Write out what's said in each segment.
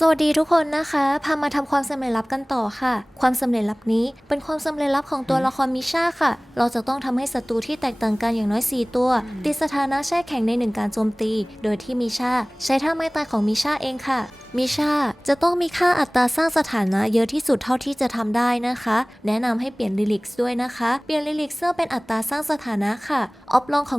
สวัสดีทุกคนนะคะ พามาทำความสำเร็จลับกันต่อค่ะ ความสำเร็จลับนี้เป็นความสำเร็จลับของตัวละครมิชาค่ะ เราจะต้องทำให้ศัตรูที่แตกต่างกันอย่างน้อย 4 ตัว ติดสถานะแช่แข็งในหนึ่งการโจมตี โดยที่มิชาใช้ท่าไม้ตายของมิชาเองค่ะ มิชาจะต้องมีค่าอัตราสร้างสถานะเยอะที่สุดเท่าที่จะทำได้นะคะ แนะนำให้เปลี่ยนลิลิกส์ด้วยนะคะ เปลี่ยนลิลิกส์เพื่อเป็นอัตราสร้างสถานะค่ะ ออฟลองขอ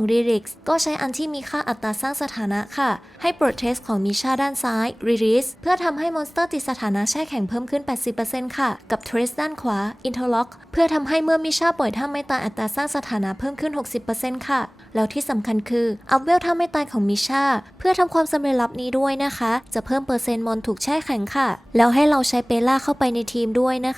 งลิลิกส์ก็ใช้อันที่มีค่าอัตราสร้างสถานะค่ะ ให้โปรเทสของมิชาด้านซ้าย Release เพื่อทำให้มอนสเตอร์ติดสถานะแช่แข็งเพิ่มขึ้น 80%ค่ะ กับ Trace ด้านขวา Interlock เพื่อทำให้เมื่อมิชาปล่อยท่าไม่ตายอัตราสร้างสถานะเพิ่มขึ้น 60%ค่ะ แล้วที่สำคัญคืออัพเวลท่าไม่ตายของมิชาเพื่อทำความสำเร็จลับนี้ด้วยนะคะ จะเพิ่มเปอร์เซ็นต์มอนถูกแช่แข็งค่ะ แล้วให้เราใช้เปล่าเข้าไปในทีมด้วยนะ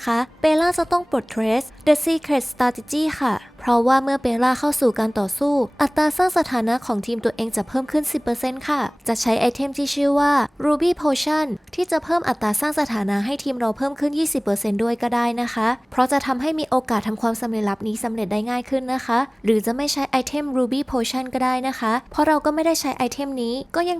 คะ เปล่าจะต้องปลดเทรส The Secret Strategy ค่ะ เพราะว่าเมื่อเปล่าเข้าสู่การต่อสู้ อัตราสร้างสถานะของทีมตัวเองจะเพิ่มขึ้น 10%ค่ะ จะใช้ไอเทมที่ชื่อว่า Ruby Potion ที่จะเพิ่มอัตราสร้างสถานะให้ทีมเราเพิ่มขึ้น 20%ด้วยก็ได้นะคะ เพราะจะทำให้มีโอกาสทำความสำเร็จลับนี้สำเร็จได้ง่ายขึ้นนะคะ หรือจะไม่ใช้ไอเทม Ruby Potion ก็ได้นะคะ เพราะเราก็ไม่ได้ใช้ไอเทมนี้ ก็ยัง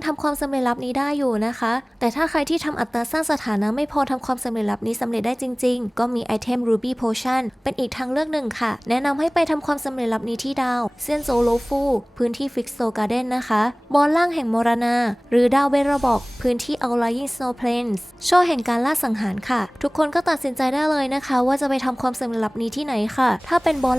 ทำความสำเร็จลับนี้ได้อยู่นะคะ แต่ถ้าใครที่ทำอัตราสร้างสถานะไม่พอทำความสำเร็จลับนี้สำเร็จได้จริง ๆ ก็มีไอเทม Ruby Potion เป็นอีกทางเลือกหนึ่งค่ะ แนะนำให้ไปทำความสำเร็จลับนี้ที่ดาวเซียนโซโลฟู พื้นที่ฟิกโซการ์เดนนะคะ บอลล่างแห่งมรณา หรือดาวเบระบอก พื้นที่เอาลายิงสโนว์เพลนส์ช่อแห่งการล่าสังหารค่ะ ทุกคนก็ตัดสินใจได้เลยนะคะ ว่าจะไปทำความสำเร็จลับนี้ที่ไหนค่ะ ถ้าเป็นบอล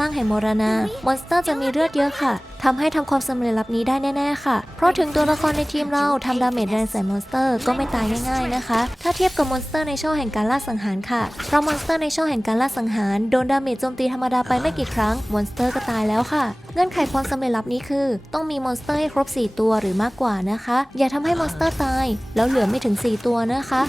ล่างแห่งมรณามอนสเตอร์จะมีเลือดเยอะค่ะทำให้ทำความสำเร็จลับนี้ได้แน่ๆค่ะ เพราะถึงตัวละครในทีมเราทำดาเมจแรงใส่มอนสเตอร์ก็ไม่ตายง่ายๆนะคะ ถ้าเทียบกับมอนสเตอร์ในช่องแห่งการล่าสังหารค่ะ เพราะมอนสเตอร์ในช่องแห่งการล่าสังหารโดนดาเมจโจมตีธรรมดาไปไม่กี่ครั้งมอนสเตอร์ก็ตายแล้วค่ะเงื่อนไขความสำเร็จลับนี้คือ ต้องมีมอนสเตอร์ให้ครบ 4 ตัวหรือมากกว่านะคะ อย่าทำให้มอนสเตอร์ตาย แล้วเหลือไม่ถึง 4 ตัวนะคะ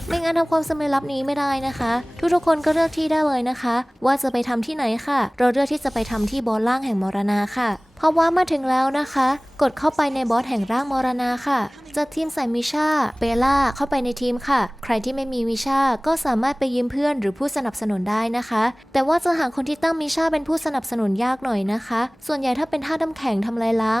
ไม่งั้นทำความสำเร็จลับนี้ไม่ได้นะคะ ทุกๆคนก็เลือกที่ได้เลยนะคะ ว่าจะไปทำที่ไหนค่ะ เราเลือกที่จะไปทำที่บอลล่างแห่งมรณาค่ะพราะว่าเมื่อถึงแล้วนะคะ กดเข้าไปในบอสแห่งร่างมรณาค่ะ จัดทีมใส่มิชาเปล่าเข้าไปในทีมค่ะ ใครที่ไม่มีมิชาก็สามารถไปยืมเพื่อนหรือผู้สนับสนุนได้นะคะ แต่ว่าจะหาคนที่ตั้งมิชาเป็นผู้สนับสนุนยากหน่อยนะคะ ส่วนใหญ่ถ้าเป็นท่าดำแข็งทำลายล้าง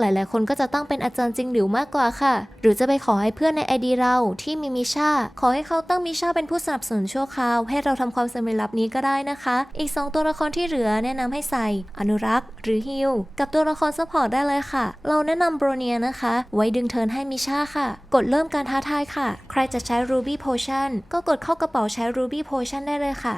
หลาย ๆ คนก็จะตั้งเป็นอาจารย์จริงหลิวมากกว่าค่ะ หรือจะไปขอให้เพื่อนในไอดีเราที่มีมิชาขอให้เขาตั้งมิชาเป็นผู้สนับสนุนชั่วคราว ให้เราทำความสำเร็จลับนี้ก็ได้นะคะ อีก 2 ตัวละครที่เหลือแนะนำให้ใส่ อนุรักษ์ หรือฮิลกับตัวละครซัพพอร์ตได้เลยค่ะ เราแนะนำโบรเนียนะคะ ไว้ดึงเทินให้มิชาค่ะ กดเริ่มการท้าทายค่ะ ใครจะใช้ Ruby Potion ก็กดเข้ากระเป๋าใช้ Ruby Potion ได้เลยค่ะ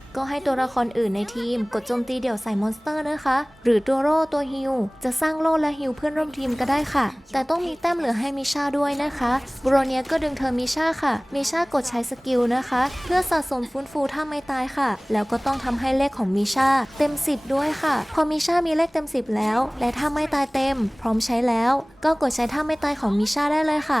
ก็ให้ตัวละครอื่นในทีม กดโจมตีเดี่ยวใส่มอนสเตอร์นะคะ หรือตัวโร่ตัวฮิลจะสร้างโล่และฮิลเพื่อนร่วมทีมก็ได้ค่ะ แต่ต้องมีแต้มเหลือให้มิชาด้วยนะคะบรเนียก็ดึงเธอมิชาค่ะมิชากดใช้สกิลนะคะ เพื่อสะสมฟื้นฟูถ้าไม่ตายค่ะ แล้วก็ต้องทำให้เลขของมิชาเต็ม 10 ด้วยค่ะ พอมิชามีเลขเต็ม 10 แล้ว และถ้าไม่ตายเต็ม พร้อมใช้แล้ว ก็กดใช้ท่าไม่ตายของมิชาได้เลยค่ะ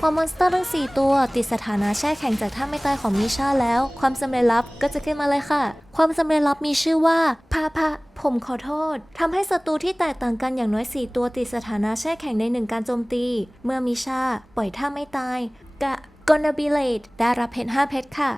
พอมอนสเตอร์ทั้ง 4 ตัว ติดสถานะแช่แข็งจากท่าไม่ตายของมิชาแล้ว ความสำเร็จลับก็จะขึ้นมาเลยค่ะความสำเร็จลับมีชื่อว่าพาพาผมขอโทษทำให้ศัตรูที่แตกต่างกันอย่างน้อย 4 ตัวติดสถานะแช่แข็งในหนึ่งการโจมตี เมื่อมิชา ปล่อยท่าไม่ตาย กะกอนบิเลตได้รับเพชร5เพชรค่ะ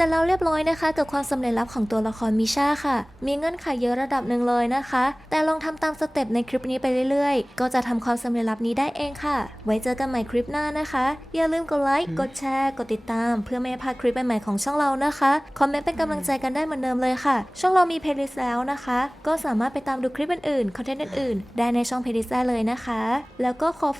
สร็จแล้วเรียบร้อยนะคะกับความสำเร็จลับของตัวละครมิชาค่ะ มีเงื่อนไขเยอะระดับหนึ่งเลยนะคะ แต่ลองทำตามสเต็ปในคลิปนี้ไปเรื่อยๆ ก็จะทำความสำเร็จลับนี้ได้เองค่ะ ไว้เจอกันใหม่คลิปหน้านะคะ อย่าลืมกดไลค์กดแชร์กดติดตาม เพื่อไม่ให้พลาดคลิปใหม่ๆของช่องเรานะคะคอมเมนต์เป็นกำลังใจกันได้เหมือนเดิมเลยค่ะ ช่องเรามีเพลย์ลิสต์แล้วนะคะ ก็สามารถไปตามดูคลิปอื่นๆคอนเทนต์อื่นๆได้ในช่องเพลย์ลิสต์ได้เลยนะคะ แล้วก็ขอ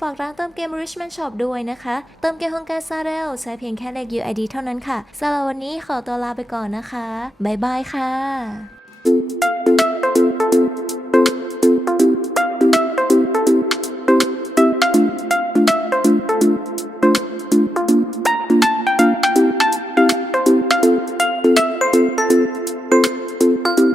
ฝากร้านเติมเกม Richman Shop ด้วยนะคะ เติมเกมฮองการซาเรลใช้เพียงแค่เลข UID เท่านั้นค่ะสำหรับวันนี้ขอตัวลาไปก่อนนะคะ บ๊ายบายค่ะ